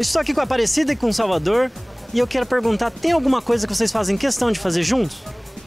Estou aqui com a Aparecida e com o Salvador e eu quero perguntar: tem alguma coisa que vocês fazem questão de fazer juntos?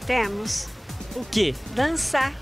Temos. O quê? Dançar.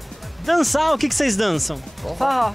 Dançar? O que, que vocês dançam? Forró.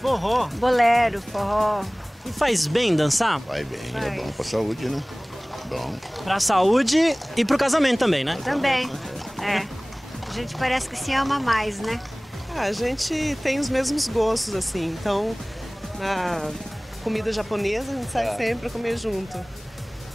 Forró. Bolero, forró. E faz bem dançar? Vai bem, é Vai. bom pra saúde, né? Bom. Pra saúde e pro casamento também, né? Também. É. A gente parece que se ama mais, né? Ah, a gente tem os mesmos gostos, assim. Então, na comida japonesa, a gente sai sempre pra comer junto.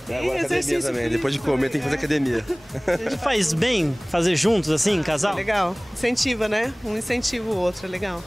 E agora academia também. Depois de comer tem que fazer academia. E faz bem fazer juntos, assim, casal? Legal. Incentiva, né? Um incentiva o outro, é legal.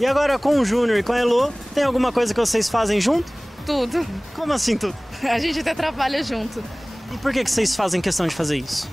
E agora com o Júnior e com a Elo, tem alguma coisa que vocês fazem junto? Tudo. Como assim tudo? A gente até trabalha junto. E por que, que vocês fazem questão de fazer isso?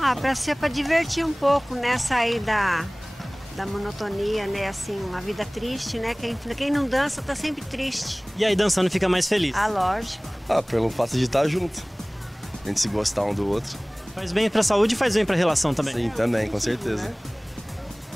Ah, pra ser pra divertir um pouco, né? Sair da, da monotonia, né? Assim, uma vida triste, né? Quem, quem não dança tá sempre triste. E aí dançando fica mais feliz. Ah, lógico. Ah, pelo fato de estar junto. A gente se gostar um do outro. Faz bem pra saúde e faz bem pra relação também. Sim, também, com certeza.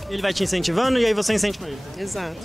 Ele vai te incentivando e aí você incentiva ele. Exato.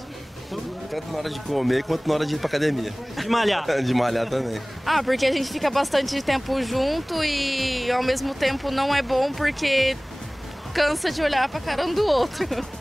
Tanto na hora de comer quanto na hora de ir pra academia. De malhar. De malhar também. Ah, porque a gente fica bastante tempo junto e ao mesmo tempo não é bom porque cansa de olhar pra cara um do outro.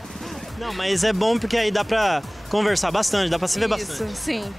Não, mas é bom porque aí dá pra conversar bastante, dá pra se ver Isso, bastante. sim.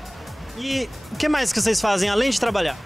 E o que mais que vocês fazem além de trabalhar?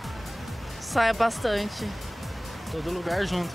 Sai bastante. Todo lugar junto.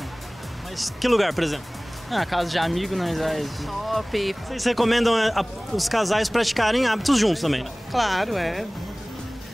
Mas que lugar, por exemplo? Ah, casa de amigo, nós vai. Shopping. Vocês recomendam é, a- os casais praticarem hábitos juntos também, né? Claro, é.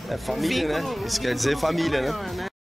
É família, né? Isso quer dizer família, né? né?